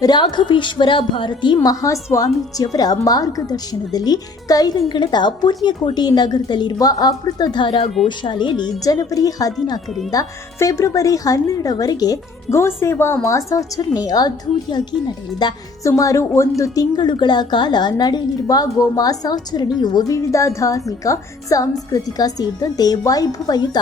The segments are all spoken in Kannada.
ರಾಘವೇಶ್ವರ ಭಾರತಿ ಮಹಾಸ್ವಾಮೀಜಿಯವರ ಮಾರ್ಗದರ್ಶನದಲ್ಲಿ ಕೈರಂಗಳದ ಪುಣ್ಯಕೋಟೆ ನಗರದಲ್ಲಿರುವ ಅಮೃತಧಾರ ಗೋಶಾಲೆಯಲ್ಲಿ ಜನವರಿ ಹದಿನಾಲ್ಕರಿಂದ ಫೆಬ್ರವರಿ ಹನ್ನೆರಡರವರೆಗೆ ಗೋಸೇವಾ ಮಾಸಾಚರಣೆ ಅದ್ದೂರಿಯಾಗಿ ನಡೆಯಲಿದೆ. ಸುಮಾರು ಒಂದು ತಿಂಗಳುಗಳ ಕಾಲ ನಡೆಯಲಿರುವ ಗೋ ಮಾಸಾಚರಣೆಯು ವಿವಿಧ ಧಾರ್ಮಿಕ, ಸಾಂಸ್ಕೃತಿಕ ಸೇರಿದಂತೆ ವೈಭವಯುತ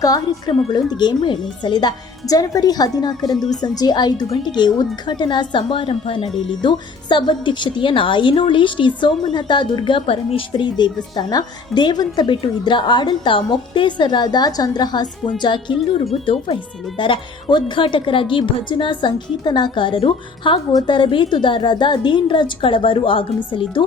ಕಾರ್ಯಕ್ರಮಗಳೊಂದಿಗೆ ಮೇಳೈಸಲಿದೆ. ಜನವರಿ ಹದಿನಾಲ್ಕರಂದು ಸಂಜೆ ಐದು ಗಂಟೆಗೆ ಉದ್ಘಾಟನಾ ಸಮಾರಂಭ ನಡೆಯಲಿದ್ದು, ಸಭಾಧ್ಯಕ್ಷತೆಯನ್ನ ಇನೋಳಿ ಶ್ರೀ ಸೋಮನಾಥ ದುರ್ಗಾ ಪರಮೇಶ್ವರಿ ದೇವಸ್ಥಾನ ದೇವಂತಬೆಟ್ಟು ಇದ್ರ ಆಡಳಿತ ಮೊಕ್ತೇಸರಾದ ಚಂದ್ರಹಾಸ್ ಪೂಂಜ ಕಿಲ್ಲೂರು ಗುತ್ತು ವಹಿಸಲಿದ್ದಾರೆ. ಉದ್ಘಾಟಕರಾಗಿ ಭಜನಾ ಸಂಕೀರ್ತನಾಕಾರರು ಹಾಗೂ ತರಬೇತುದಾರರಾದ ದೀನ್ರಾಜ್ ಕಳವರು ಆಗಮಿಸಲಿದ್ದು,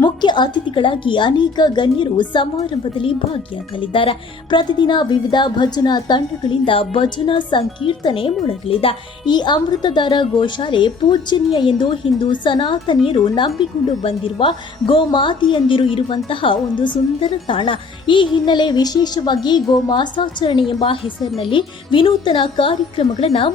ಮುಖ್ಯ ಅತಿಥಿಗಳಾಗಿ ಅನೇಕ ಗಣ್ಯರು ಸಮಾರಂಭದಲ್ಲಿ ಭಾಗಿಯಾಗಲಿದ್ದಾರೆ. ಪ್ರತಿದಿನ ವಿವಿಧ ಭಜನಾ ತಂಡಗಳಿಂದ ಭಜನಾ ಸಂಕೀರ್ತನೆ ಮೊಳಗಲಿದೆ ಈ ಅಮೃತಧಾರ ಗೋಶಾಲೆ ಪೂಜನೀಯ ಎಂದು ಹಿಂದೂ ಸನಾತನಿಯರು ನಂಬಿಕೊಂಡು ಬಂದಿರುವ ಗೋಮಾತೆಯಂದಿರು ಇರುವಂತಹ ಒಂದು ಸುಂದರ ತಾಣ. ಈ ಹಿನ್ನೆಲೆ ವಿಶೇಷವಾಗಿ ಗೋಮಾಸಾಚರಣೆ ಎಂಬ ಹೆಸರಿನಲ್ಲಿ ವಿನೂತನ ಕಾರ್ಯಕ್ರಮಗಳನ್ನು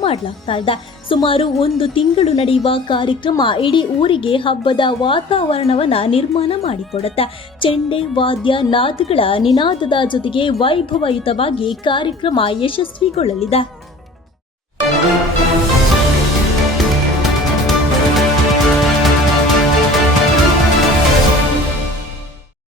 ಮಾಡಲಾಗ್ತಾ ಇದೆ. ಸುಮಾರು ಒಂದು ತಿಂಗಳು ನಡೆಯುವ ಕಾರ್ಯಕ್ರಮ ಇಡೀ ಊರಿಗೆ ಹಬ್ಬದ ವಾತಾವರಣವನ್ನ ನಿರ್ಮಾಣ ಮಾಡಿಕೊಡುತ್ತೆ. ಚೆಂಡೆ, ವಾದ್ಯ, ನಾದಗಳ ನಿನಾದದ ಜೊತೆಗೆ ವೈಭವಯುತವಾಗಿ ಕಾರ್ಯಕ್ರಮ ಯಶಸ್ವಿಗೊಳ್ಳಲಿದೆ.